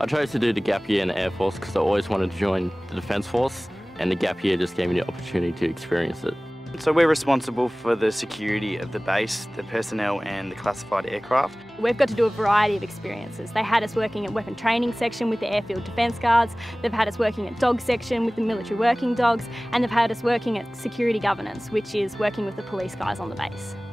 I chose to do the gap year in the Air Force because I always wanted to join the Defence Force and the gap year just gave me the opportunity to experience it. So we're responsible for the security of the base, the personnel and the classified aircraft. We've got to do a variety of experiences. They had us working at weapon training section with the airfield defence guards, they've had us working at dog section with the military working dogs, and they've had us working at security governance, which is working with the police guys on the base.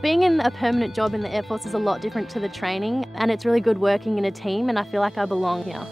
Being in a permanent job in the Air Force is a lot different to the training and it's really good working in a team and I feel like I belong here.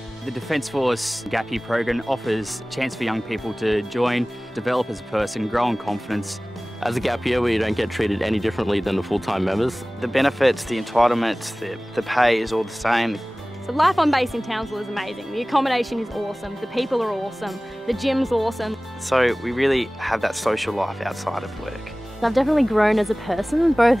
The Defence Force Gap Year program offers a chance for young people to join, develop as a person, grow in confidence. As a gap year, we don't get treated any differently than the full-time members. The benefits, the entitlements, the, the pay is all the same. So life on base in Townsville is amazing. The accommodation is awesome, the people are awesome, the gym's awesome. So we really have that social life outside of work. I've definitely grown as a person, both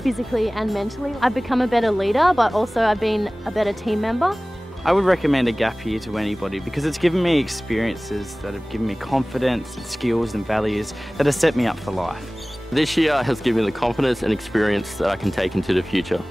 physically and mentally. I've become a better leader, but also I've been a better team member. I would recommend a gap year to anybody because it's given me experiences that have given me confidence and skills and values that have set me up for life. This year has given me the confidence and experience that I can take into the future.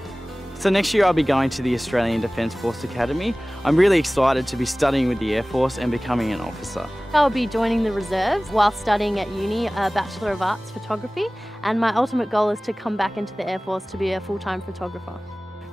So next year I'll be going to the Australian Defence Force Academy. I'm really excited to be studying with the Air Force and becoming an officer. I'll be joining the reserves while studying at uni a Bachelor of Arts Photography and my ultimate goal is to come back into the Air Force to be a full-time photographer.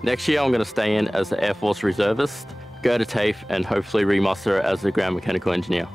Next year I'm going to stay in as the Air Force Reservist, go to TAFE and hopefully remuster as a ground mechanical engineer.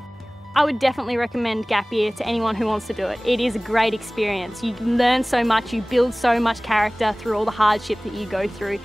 I would definitely recommend Gap Year to anyone who wants to do it. It is a great experience. You learn so much, you build so much character through all the hardship that you go through.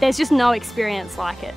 There's just no experience like it.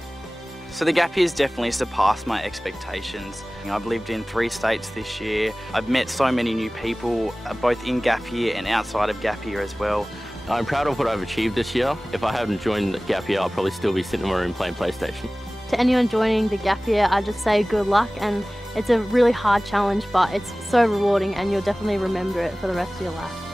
So the gap year's definitely surpassed my expectations. I've lived in three states this year. I've met so many new people, uh, both in gap year and outside of gap year as well. I'm proud of what I've achieved this year. If I hadn't joined the gap year, I'll probably still be sitting in my room playing PlayStation. To anyone joining the gap year, I just say good luck and it's a really hard challenge, but it's so rewarding and you'll definitely remember it for the rest of your life.